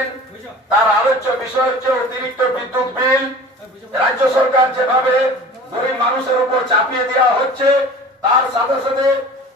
এসছেন তার আলোচ্য বিষয় হচ্ছে অতিরিক্ত বিদ্যুৎ বিল। রাজ্য সরকার যেভাবে গরিব মানুষের উপর চাপিয়ে দেওয়া হচ্ছে তার সাথে সাথে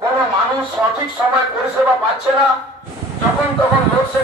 কোন মানুষ সঠিক সময় পরিষেবা পাচ্ছে না। যখন তখন হয়ে যাচ্ছে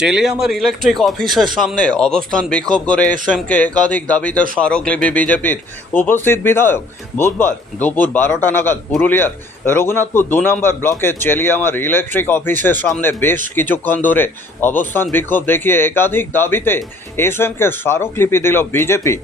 চেলিয়ামার ইলেকট্রিক অফিসের সামনে অবস্থান বিক্ষোভ করে এসএমকে একাধিক দাবিতে স্মারকলিপি বিজেপির উপস্থিত বিধায়ক। বুধবার দুপুর বারোটা নাগাদ পুরুলিয়ার রঘুনাথপুর দু নম্বর ব্লকের চেলিয়ামার ইলেকট্রিক অফিসের সামনে বেশ কিছুক্ষণ ধরে অবস্থান বিক্ষোভ দেখিয়ে একাধিক দাবিতে এসএমকে স্মারকলিপি দিল বিজেপি।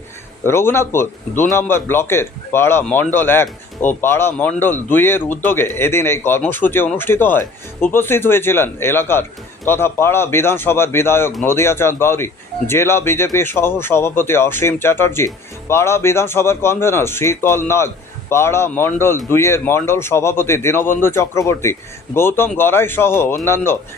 রঘুনাথপুর দু নম্বর ব্লকের পাড়া মণ্ডল এক ও পাড়া মণ্ডল দুইয়ের উদ্যোগে এদিন এই কর্মসূচি অনুষ্ঠিত হয়। উপস্থিত হয়েছিলেন এলাকার তথা পাড়া বিধানসভার বিধায়ক নদিয়াচাঁদ বাউরি, জেলা বিজেপি সহ সভাপতি অসীম চ্যাটার্জি, পাড়া বিধানসভার কনভেনর শীতল নাগ, পাড়া মণ্ডল দুইয়ের মণ্ডল সভাপতি দীনবন্ধু চক্রবর্তী, গৌতম গড়াই সহ অন্যান্য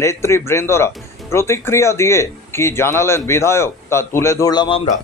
নেতৃবৃন্দরা। প্রতিক্রিয়া দিয়ে কি জানালেন বিধায়ক তা তুলে ধরলাম আমরা।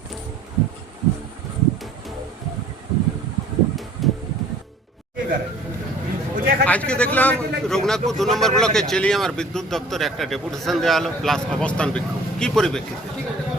আজকে দেখলাম রঘুনাথপুর দু নম্বর ব্লকে চেলিয়ামার বিদ্যুৎ দপ্তরে একটা ডেপুটেশন দেওয়া হলো প্লাস অবস্থান বিক্ষোভ। কি পরিপ্রেক্ষিতে?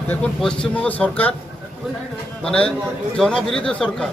দেখুন পশ্চিমবঙ্গ সরকার মানে জনবিরোধী সরকার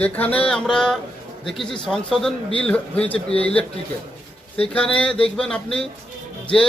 যেখানে আমরা দেখেছি সংশোধন বিল হয়েছে ইলেকট্রিকের সেখানে দেখবেন আপনি যে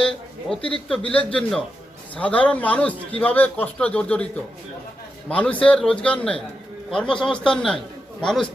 অতিরিক্ত বিলের জন্য সাধারণ মানুষ কীভাবে কষ্ট জর্জরিত মানুষের রোজগার নেই কর্মসংস্থান নাই মানুষ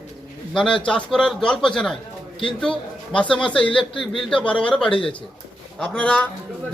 মানে চাষ করার জল পচে নাই কিন্তু মাসে মাসে ইলেকট্রিক বিলটা বারে বারে বাড়িয়ে যাচ্ছে। আপনারা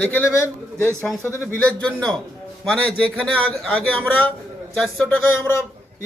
দেখে নেবেন যে সংশোধনী বিলের জন্য মানে যেখানে আগে আমরা চারশো টাকায় আমরা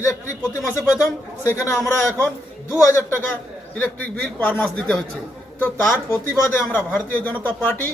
ইলেকট্রিক প্রতি মাসে পেতাম, সেখানে আমরা এখন দু হাজার টাকা ইলেকট্রিক বিল পার মাস দিতে হচ্ছে। তো তার প্রতিবাদে আমরা ভারতীয় জনতা পার্টি,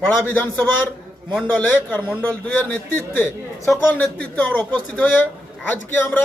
পাড়া বিধানসভার মণ্ডল এক আর মণ্ডল দুইয়ের নেতৃত্বে, সকল নেতৃত্বে আমরা উপস্থিত হয়ে আজকে আমরা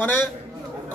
মানে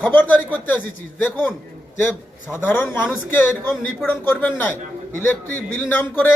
খবরদারি করতে এসেছি। দেখুন যে সাধারণ মানুষকে এরকম নিপীড়ন করবেন নাই ইলেকট্রিক বিল নাম করে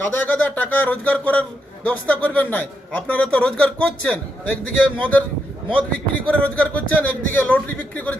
গাদা গাদা টাকা রোজগার করার ব্যবস্থা করবেন নাই। আপনারা তো রোজগার করছেন, একদিকে মদের, মদ বিক্রি করে রোজগার করছেন, একদিকে লটারি বিক্রি করে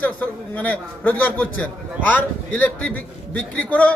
মানে রোজগার করছেন। আর ইলেকট্রিক বিক্রি করেও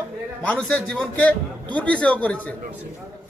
মানুষের জীবনকে দুর্বিষহ করেছে।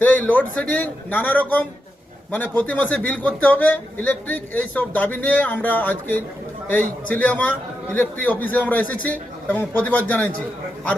এই লোডশেডিং নানা রকম মানে প্রতি মাসে বিল করতে হবে ইলেকট্রিক এই সব দাবি নিয়ে আমরা আজকে এই চিলিয়ামা ইলেকট্রিক অফিসে আমরা এসেছি। এবং প্রতিবাদ জানাইছি। আর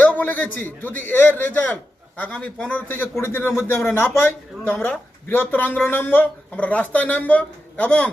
এও বলে গেছি, যদি এর রেজাল্ট আগামী পনেরো থেকে কুড়ি দিনের মধ্যে আমরা না পাই, তো আমরা বৃহত্তর আন্দোলন নামবো, আমরা রাস্তায় নামবো এবং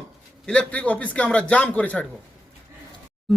ইলেকট্রিক অফিসকে আমরা জাম করে ছাড়বো।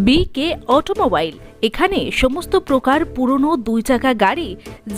বিকে অটোমোবাইল এখানে সমস্ত প্রকার পুরনো দুই চাকা গাড়ি,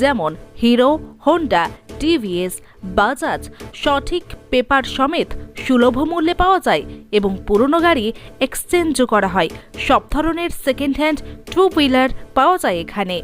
যেমন হিরো হোন্ডা টিভিএস বাজাজ সঠিক পেপার সমেত সুলভ মূল্যে পাওয়া যায়। এবং পুরনো গাড়ি এক্সচেঞ্জও করা হয়। সব ধরনের সেকেন্ড হ্যান্ড টু হুইলার পাওয়া যায় এখানে।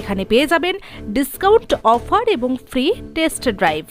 এখানে পেয়ে যাবেন ডিসকাউন্ট অফার এবং ফ্রি টেস্ট ড্রাইভ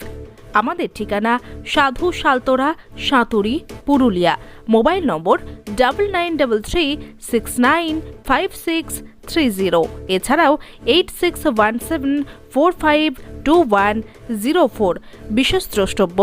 আমাদের ঠিকানা সাধু Saltora Santuri, Purulia. Mobile number double nine double three six nine five six three zero এছাড়াও eight six one seven four five two one zero four বিশেষ দ্রষ্টব্য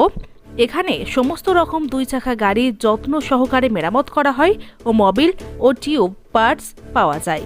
এখানে সমস্ত রকম দুই চাকা গাড়ির যত্ন সহকারে মেরামত করা হয় ও মবিল ও টিউব পার্টস পাওয়া যায়।